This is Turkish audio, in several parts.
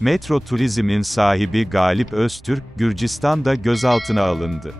Metro Turizm'in sahibi Galip Öztürk, Gürcistan'da gözaltına alındı.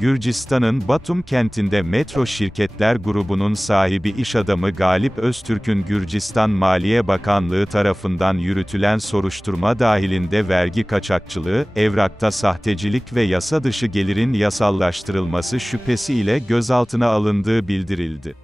Gürcistan'ın Batum kentinde Metro Şirketler Grubu'nun sahibi iş adamı Galip Öztürk'ün Gürcistan Maliye Bakanlığı tarafından yürütülen soruşturma dahilinde vergi kaçakçılığı, evrakta sahtecilik ve yasa dışı gelirin yasallaştırılması şüphesiyle gözaltına alındığı bildirildi.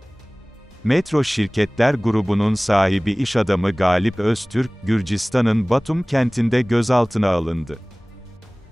Metro Şirketler Grubu'nun sahibi iş adamı Galip Öztürk, Gürcistan'ın Batum kentinde gözaltına alındı.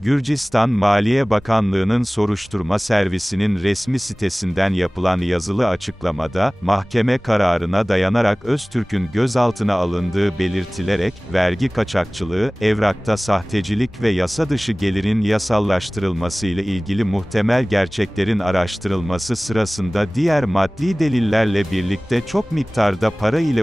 Gürcistan Maliye Bakanlığı'nın soruşturma servisinin resmi sitesinden yapılan yazılı açıklamada, mahkeme kararına dayanarak Öztürk'ün gözaltına alındığı belirtilerek, vergi kaçakçılığı, evrakta sahtecilik ve yasa dışı gelirin yasallaştırılması ile ilgili muhtemel gerçeklerin araştırılması sırasında diğer maddi delillerle birlikte çok miktarda para ile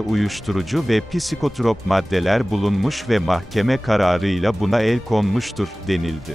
uyuşturucu ve psikotrop maddeler bulunmuş ve mahkeme kararıyla buna el konmuştur, denildi.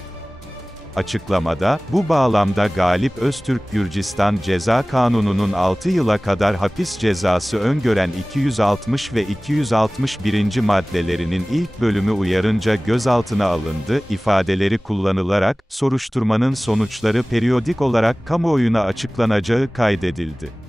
Açıklamada, bu bağlamda Galip Öztürk Gürcistan Ceza Kanunu'nun 6 yıla kadar hapis cezası öngören 260 ve 261. maddelerinin ilk bölümü uyarınca gözaltına alındı, ifadeleri kullanılarak, soruşturmanın sonuçları periyodik olarak kamuoyuna açıklanacağı kaydedildi.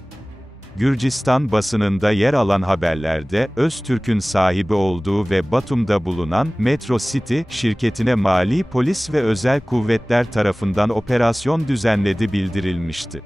Gürcistan basınında yer alan haberlerde, Öztürk'ün sahibi olduğu ve Batum'da bulunan, Metro City, şirketine mali polis ve özel kuvvetler tarafından operasyon düzenledi bildirilmişti.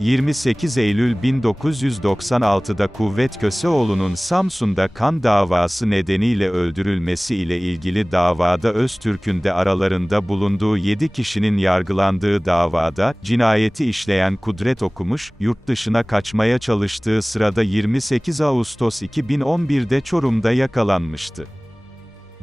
28 Eylül 1996'da Kuvvet Köseoğlu'nun Samsun'da kan davası nedeniyle öldürülmesi ile ilgili davada Öztürk'ün de aralarında bulunduğu 7 kişinin yargılandığı davada, cinayeti işleyen Kudret Okumuş, yurt dışına kaçmaya çalıştığı sırada 28 Ağustos 2011'de Çorum'da yakalanmıştı.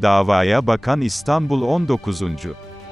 Davaya bakan İstanbul 19.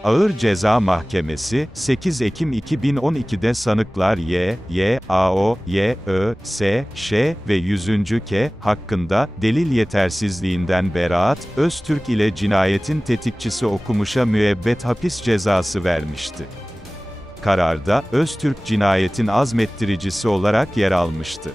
Ağır Ceza Mahkemesi, 8 Ekim 2012'de sanıklar Y, Y, AO, Y, Ö, S, Ş ve 100. K hakkında delil yetersizliğinden beraat, Öztürk ile cinayetin tetikçisi okumuşa müebbet hapis cezası vermişti. Kararda, Öztürk cinayetin azmettiricisi olarak yer almıştı.